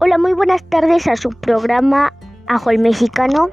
Hola, muy buenas tardes a su programa Ajo Mexicano.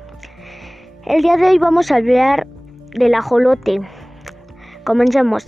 El día de hoy vamos a hablar del ajolote. Comencemos.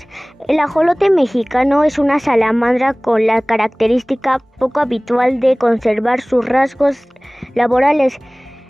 El ajolote mexicano es una salamandra con la característica poco habitual de conservar sus rasgos laborales.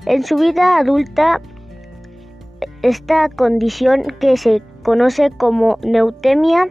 En su vida adulta, esta condición que se conoce como neutemia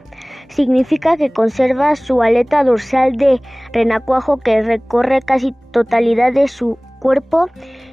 significa que conserva su aleta dorsal de renacuajo que recorre casi totalidad de su cuerpo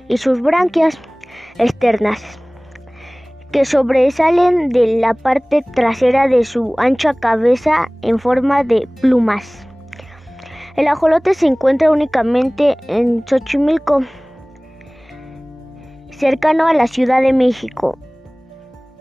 y sus branquias externas que sobresalen de la parte trasera de su ancha cabeza en forma de plumas. El ajolote se encuentra únicamente en Xochimilco, cercano a la Ciudad de México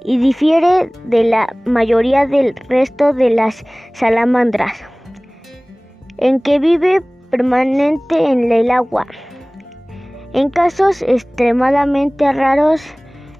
y difiere de la mayoría del resto de las salamandras, en que vive permanente en el agua. En casos extremadamente raros,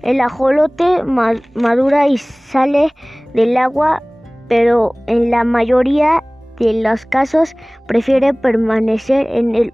el ajolote madura y sale del agua, pero en la mayoría de los casos prefiere permanecer en el,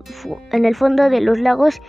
en el fondo de los lagos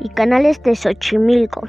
y canales de Xochimilco.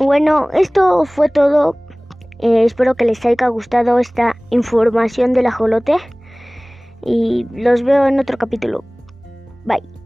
Bueno, esto fue todo. Eh, espero que les haya gustado esta información del ajolote. Y los veo en otro capítulo. Bye.